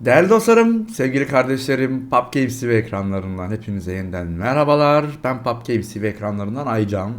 Değerli dostlarım, sevgili kardeşlerim, Pub Games TV ekranlarından hepinize yeniden merhabalar. Ben Pub Games TV ekranlarından Aycan.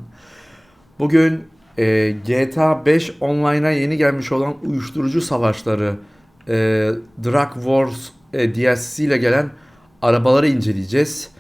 Bugün e, GTA 5 online'a yeni gelmiş olan uyuşturucu savaşları, e, Drug Wars e, DLC ile gelen arabaları inceleyeceğiz.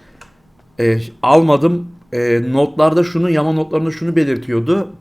E, almadım. E, notlarda şunu, yama notlarında şunu belirtiyordu.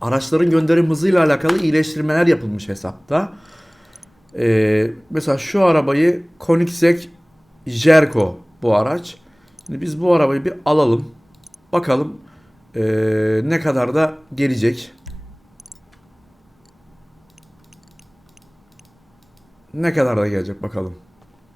Araçların gönderim hızıyla alakalı iyileştirmeler yapılmış hesapta. Ee, mesela şu arabayı Koenigsegg Jerko bu araç. Şimdi biz bu arabayı bir alalım. Bakalım ee, ne kadar da gelecek. Ne kadar da gelecek bakalım.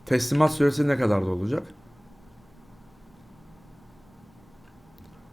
Teslimat süresi ne kadar da olacak.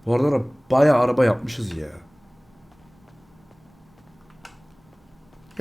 Bu arada da bayağı araba yapmışız ya.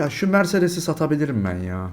Ya şu Mercedes'i satabilirim ben ya.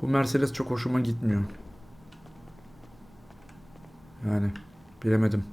Bu Mercedes çok hoşuma gitmiyor. Yani bilemedim.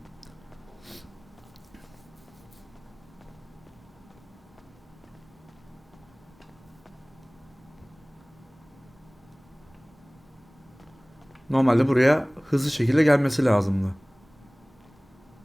Normalde buraya hızlı şekilde gelmesi lazımdı.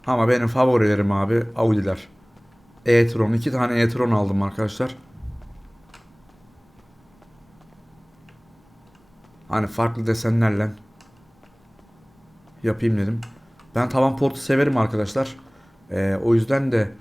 Ama benim favorilerim abi Audi'ler. e-tron. iki tane e-tron aldım arkadaşlar. Hani farklı desenlerle yapayım dedim. Ben tavan portu severim arkadaşlar. Ee, o yüzden de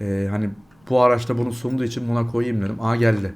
e, hani bu araçta bunu sunduğu için buna koyayım dedim. Aa geldi.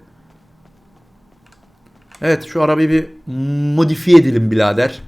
Evet şu arabayı bir modifiye edelim birader.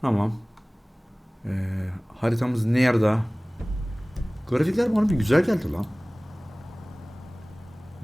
Tamam. Ee, haritamız nerede? Grafikler bana bir güzel geldi lan.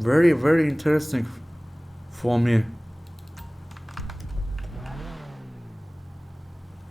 Very very interesting for me.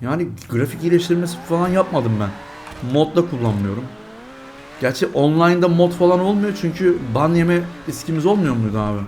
Yani grafik iyileştirmesi falan yapmadım ben. Modda kullanmıyorum. Gerçi online'da mod falan olmuyor çünkü ban yeme riskimiz olmuyor muydu abi?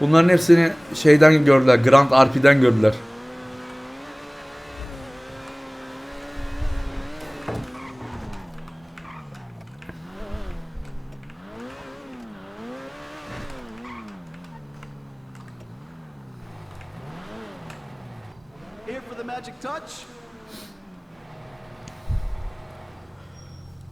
Bunların hepsini şeyden gördüler. Grand RP'den gördüler. Magic touch.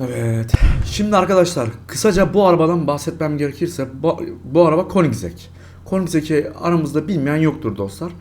Evet. Şimdi arkadaşlar kısaca bu arabadan bahsetmem gerekirse bu, bu araba Koenigsegg. Koenigsegg'i aramızda bilmeyen yoktur dostlar.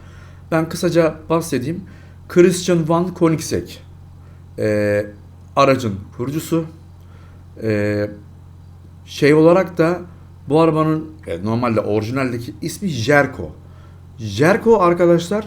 Ben kısaca bahsedeyim. Christian van Koenigsegg ee, aracın kurucusu. Ee, şey olarak da bu arabanın e, normalde orijinaldeki ismi Jerko. Jerko arkadaşlar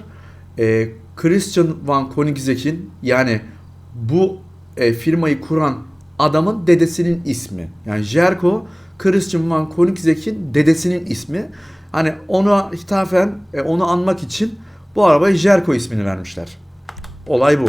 e, Christian van Koenigsegg'in yani bu e, firmayı kuran adamın dedesinin ismi. Yani Jerko Christian van Koenigsegg'in dedesinin ismi. Hani ona hitafen e, onu anmak için bu arabaya Jerko ismini vermişler. Olay bu.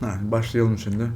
Ha, başlayalım şimdi.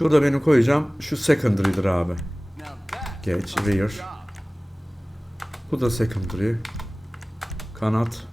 Şurada beni koyacağım. Şu secondary'dir abi. Geç, rear. Bu da secondary. Kanat.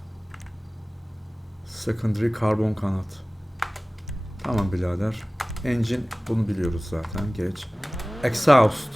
Secondary karbon kanat. Tamam birader. Engine bunu biliyoruz zaten. Geç. Exhaust.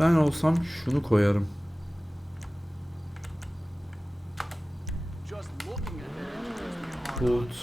Ben olsam şunu koyarım. Put.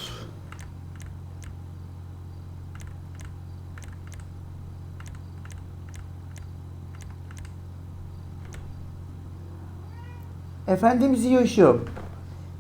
Efendim Ziyoş'um.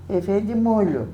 Efendim oğlum.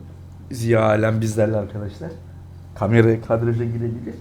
Ziya Alem bizlerle arkadaşlar. Kamera kadraja girebilir.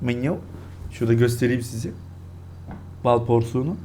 Minyo. Şurada göstereyim size. Bal porsuğunu.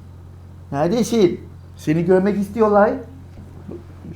Neredesin? Seni görmek istiyorlar.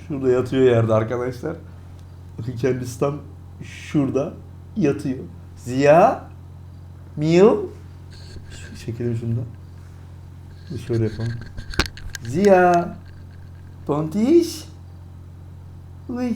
Şurada yatıyor yerde arkadaşlar. Bakın kendisi şurada yatıyor. Ziya. Şu- Çekelim şunu da. Şöyle yapalım. Ziya. Tontiş. Uy.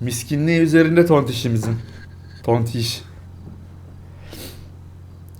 Miskinliği üzerinde tontişimizin. Tontiş.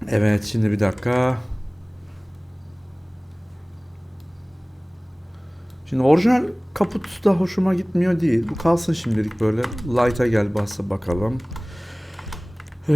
Evet şimdi bir dakika. Şimdi orijinal kaput da hoşuma gitmiyor değil. Bu kalsın şimdilik böyle. Light'a gel bassa bakalım. Ee,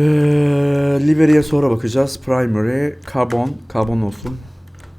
livery'e sonra bakacağız. Primary, karbon, karbon olsun.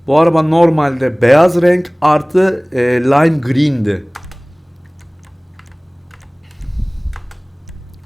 Bu araba normalde beyaz renk artı e, lime green'di.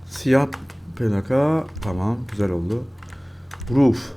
Siyah plaka. Tamam güzel oldu. Roof.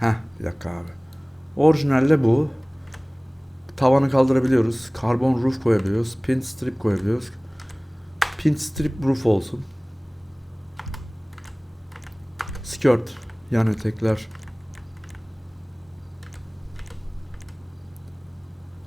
Heh bir dakika abi. Orijinalde bu. Tavanı kaldırabiliyoruz. Karbon roof koyabiliyoruz. Pin strip koyabiliyoruz. Pin strip roof olsun. Skirt. Yan etekler.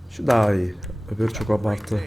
Şu daha iyi. Öbürü çok abarttı.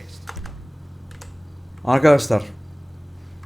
Arkadaşlar.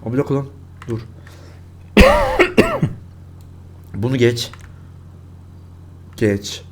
O bir dokunun. Dur. Bunu geç. Geç.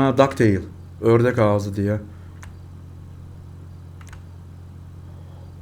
Ha ducktail. Ördek ağzı diye.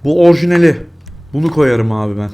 Bu orijinali. Bunu koyarım abi ben.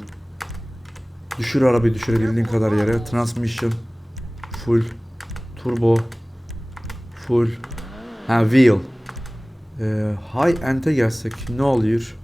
Düşür arabayı düşürebildiğin kadar yere. Transmission. Full. Turbo. Full. Ha wheel. Ee, high end'e gelsek ne oluyor?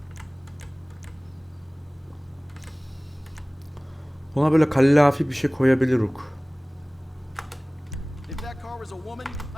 Buna böyle kallafi bir şey koyabiliriz.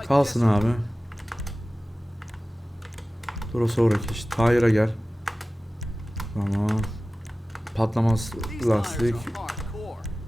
Kalsın abi. Dur o sonraki iş. Tire'a gel. Tamam. Patlamaz lastik.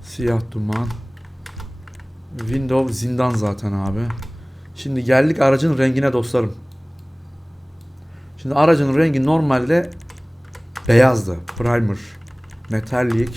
Siyah duman. Window zindan zaten abi. Şimdi geldik aracın rengine dostlarım. Şimdi aracın rengi normalde beyazdı. Primer. Metallic.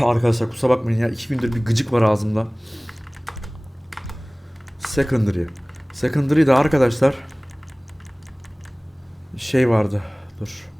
Arkadaşlar kusura bakmayın ya. iki gündür bir gıcık var ağzımda. Secondary. Secondary de arkadaşlar şey vardı. Dur.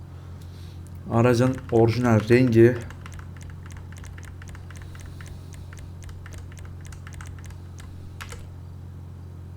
Aracın orijinal rengi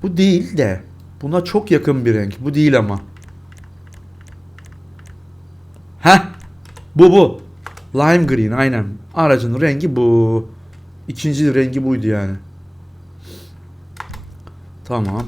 Bu değil de buna çok yakın bir renk. Bu değil ama. Heh. Bu bu. Lime green aynen. Aracın rengi bu. İkinci rengi buydu yani. Tamam.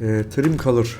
Ee, trim color.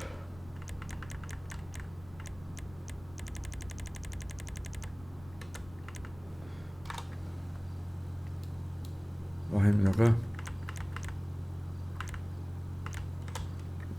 Bakayım bir dakika.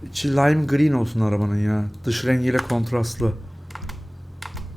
İçi lime green olsun arabanın ya. Dış rengiyle kontrastlı.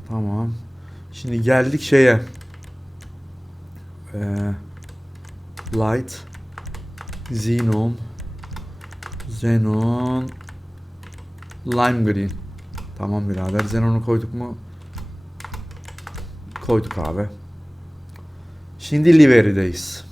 Tamam. Şimdi geldik şeye. Ee, light. Xenon. Xenon. Lime green. Tamam birader. Xenon'u koyduk mu? Koyduk abi. Şimdi livery'deyiz.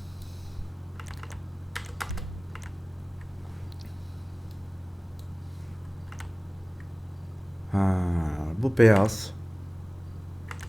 Ha, bu beyaz.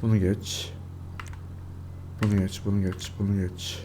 Bunu geç. Bunu geç, bunu geç, bunu geç.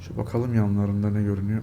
Şu bakalım yanlarında ne görünüyor.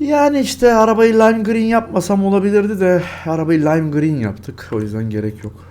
Yani işte arabayı lime green yapmasam olabilirdi de arabayı lime green yaptık. O yüzden gerek yok.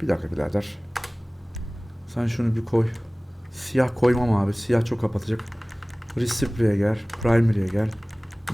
Bir dakika birader. Sen şunu bir koy. Siyah koymam abi. Siyah çok kapatacak. Recipro'ya gel. Primary'e gel.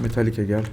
Metallic'e gel.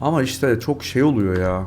Ama işte çok şey oluyor ya.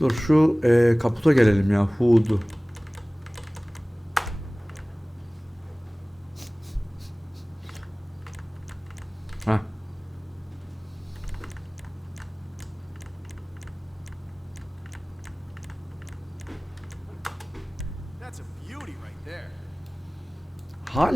Dur şu e, kaputa gelelim ya. Hood.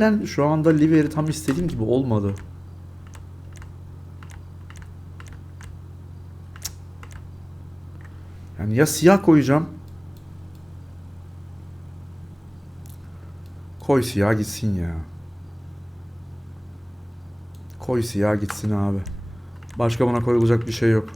Halen şu anda livery tam istediğim gibi olmadı. Yani ya siyah koyacağım. Koy siyah gitsin ya. Koy siyah gitsin abi. Başka buna koyulacak bir şey yok.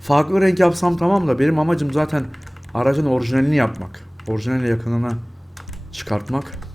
Farklı renk yapsam tamam da benim amacım zaten aracın orijinalini yapmak. Orijinal yakınına çıkartmak.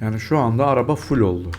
Yani şu anda araba full oldu.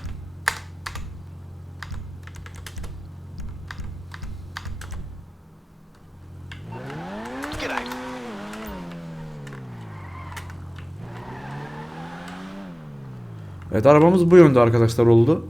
Evet arabamız bu yönde arkadaşlar oldu.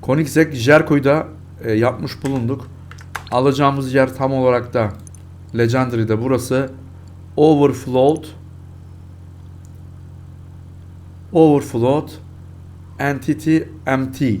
Koenigsegg Jerko'yu e, yapmış bulunduk. Alacağımız yer tam olarak da Legendary'de burası. Overflowed Overflowed Entity Empty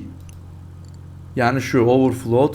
yani şu Overflowed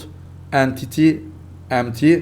Entity Empty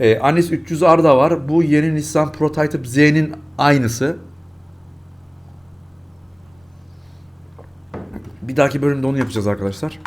e, Anis 300R da var. Bu yeni Nissan Prototype Z'nin aynısı. Bir dahaki bölümde onu yapacağız arkadaşlar.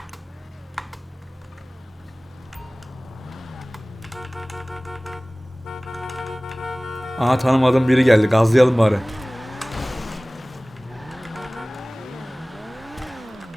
Aha tanımadığım biri geldi. Gazlayalım bari.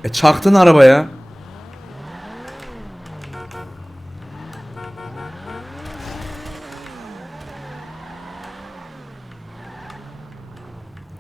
E çaktın arabaya.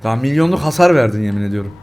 Daha milyonluk hasar verdin yemin ediyorum.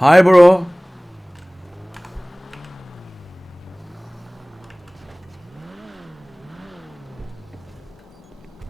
Hi bro.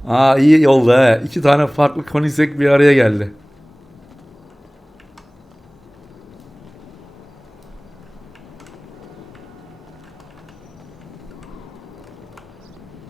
Aa iyi yolda he. İki tane farklı Koenigsegg bir araya geldi.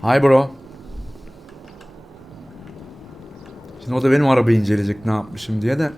Hi bro. Şimdi o da benim arabayı inceleyecek ne yapmışım diye de.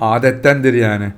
Adettendir yani.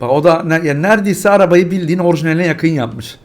Bak o da ne, yani neredeyse arabayı bildiğin orijinaline yakın yapmış.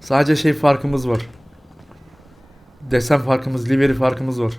Sadece şey farkımız var. Desen farkımız, livery farkımız var.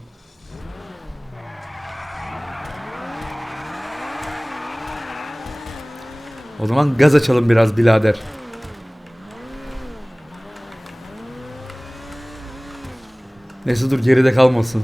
O zaman gaz açalım biraz birader. Neyse dur geride kalmasın.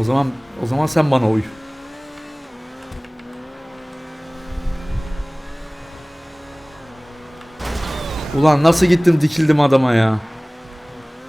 O zaman o zaman sen bana uy. Ulan nasıl gittim dikildim adama ya.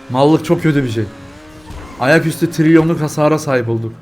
Mallık çok kötü bir şey. Ayaküstü trilyonluk hasara sahip olduk.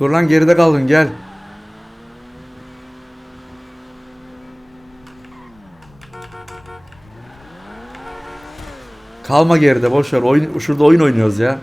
Dur lan geride kaldın gel. Kalma geride boş ver. Oyun, şurada oyun oynuyoruz ya.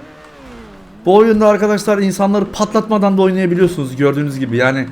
Bu oyunda arkadaşlar insanları patlatmadan da oynayabiliyorsunuz gördüğünüz gibi. Yani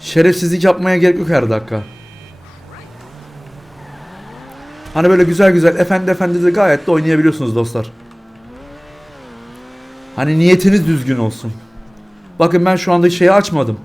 şerefsizlik yapmaya gerek yok her dakika. Hani böyle güzel güzel efendi efendi de gayet de oynayabiliyorsunuz dostlar. Hani niyetiniz düzgün olsun. Bakın ben şu anda şeyi açmadım.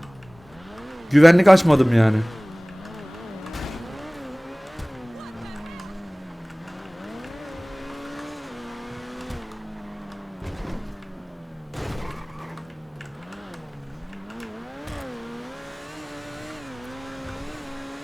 Güvenlik açmadım yani.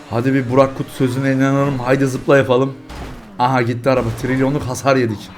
Hadi bir Burak Kut sözüne inanalım. Haydi zıpla yapalım. Aha gitti araba. Trilyonluk hasar yedik.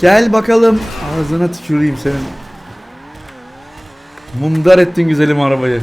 Gel bakalım. Ağzına tüküreyim senin. Mundar ettin güzelim arabayı.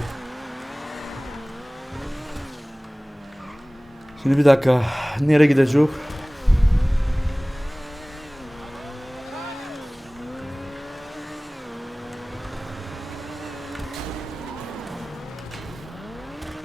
Şimdi bir dakika. Nereye gideceğiz?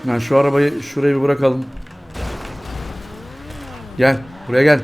Yani şu arabayı şuraya bir bırakalım. Gel. Buraya gel.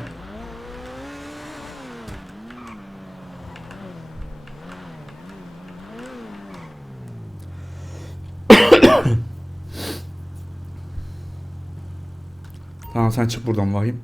Sen çık buradan vahim.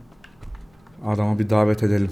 Adama bir davet edelim.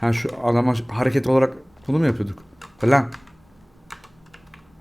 Ha şu adama hareket olarak bunu mu yapıyorduk? Lan.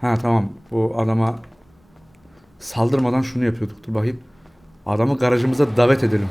Ha tamam. Bu adama saldırmadan şunu yapıyorduk. Dur bakayım. Adamı garajımıza davet edelim.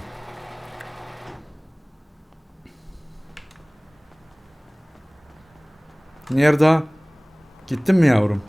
Nerede? Gittin mi yavrum?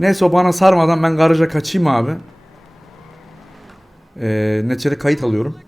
Neyse o bana sarmadan ben garaja kaçayım abi. Ee, neticede kayıt alıyorum.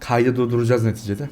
Kaydı durduracağız neticede.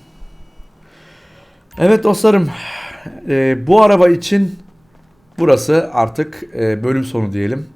Evet dostlarım. ee, bu araba için burası artık ee, bölüm sonu diyelim.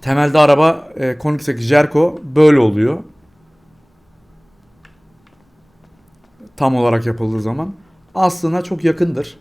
Temelde araba e, Koenigsegg Jerko böyle oluyor. Tam olarak yapıldığı zaman. Aslına çok yakındır.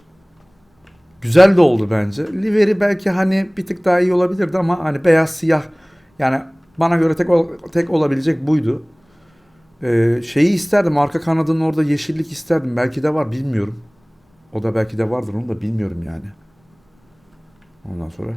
Güzel de oldu bence. Liveri belki hani bir tık daha iyi olabilirdi ama hani beyaz siyah yani bana göre tek ol- tek olabilecek buydu. Ee, şeyi isterdim arka kanadının orada yeşillik isterdim. Belki de var bilmiyorum. O da belki de vardır onu da bilmiyorum yani. Ondan sonra.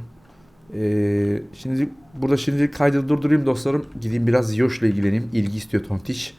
Ee, şimdi burada şimdi kaydı durdurayım dostlarım. Gideyim biraz Yoş'la ilgileneyim. İlgi istiyor Tontiş.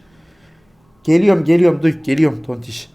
Geliyorum geliyorum duy geliyorum Tontiş.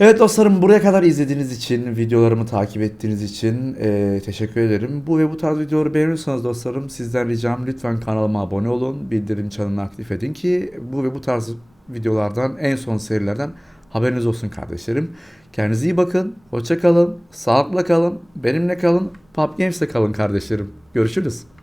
Evet dostlarım buraya kadar izlediğiniz için, videolarımı takip ettiğiniz için eee, teşekkür ederim. Bu ve bu tarz videoları beğeniyorsanız dostlarım sizden ricam lütfen kanalıma abone olun. Bildirim çanını aktif edin ki bu ve bu tarz videolardan en son serilerden haberiniz olsun kardeşlerim. Kendinize iyi bakın, hoşça kalın, sağlıkla kalın, benimle kalın, Pub Games'te kalın kardeşlerim. Görüşürüz.